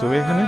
তুমি এখানে?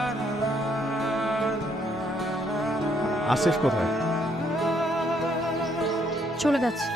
আসিফ কোথায়? চলে গেছে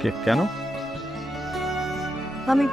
কে কেন? আমি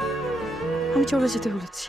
আমি চলে যেতে বলেছি।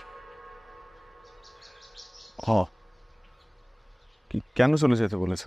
হ। কি কেন চলে যেতে বলেছ?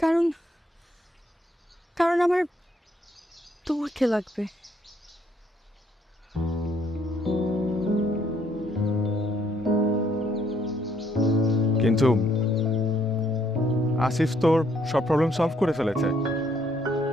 কারণ কারণ আমার তোমাকে লাগবে। কিন্তু আসিফ তোর সব প্রবলেম সলভ করে ফেলেছে।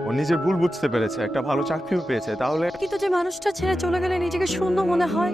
ও নিজের ভুল বুঝতে পেরেছে একটা ভালো চাকরিও পেয়েছে তাহলে কিন্তু যে মানুষটা ছেড়ে চলে গেলে নিজেকে শূন্য মনে হয়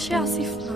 সে আসিফ না।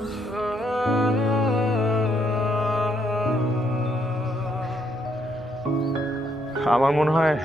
আমার মনে হয়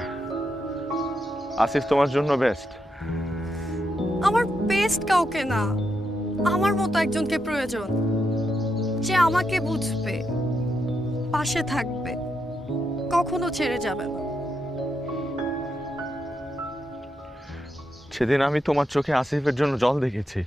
আসিফ তোমার জন্য বেস্ট আমার বেস্ট কাউকে না আমার মতো একজনকে প্রয়োজন। যে আমাকে বুঝবে পাশে থাকবে কখনো ছেড়ে যাবে না। সেদিন আমি তোমার চোখে আসিফের জন্য জল দেখেছি।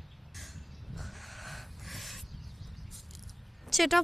সেটা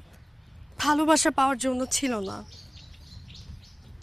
ভালোবাসা পাওয়ার জন্য ছিল না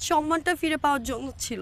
সম্মানটা ফিরে পাওয়ার জন্য ছিল।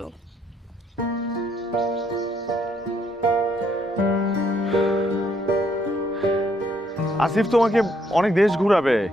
আসিফ তোমাকে অনেক দেশ ঘুরাবে।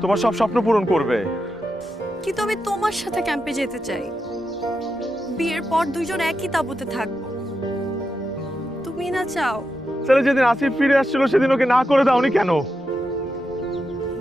তোমার সব স্বপ্ন পূরণ করবে। কিন্তু আমি তোমার সাথে ক্যাম্পে যেতে চাই। বিয়ের পর দুইজন একই তাঁবুতে থাকব। তুমি না চাও। তাহলে যেদিন আসিফ ফিরে আসছিল সেদিন ওকে না করে দাওনি কেন?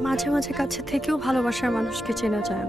মাঝে মাঝে কাছে থেকেও ভালোবাসার মানুষকে চেনা যায়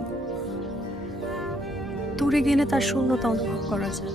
দূরে গেলে তার শূন্যতা অনুভব করা যায়।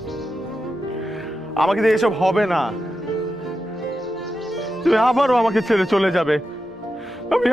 আমাকে দিয়ে এসব হবে না। তুমি আবারও আমাকে ছেড়ে চলে যাবে। আমি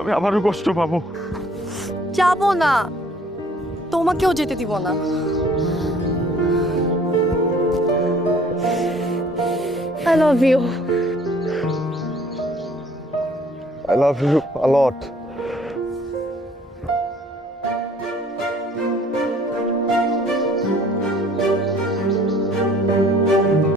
আমি আবারও কষ্ট পাবো। যাব না। তোমাকেও যেতে দিব না। I love you I love you a lot.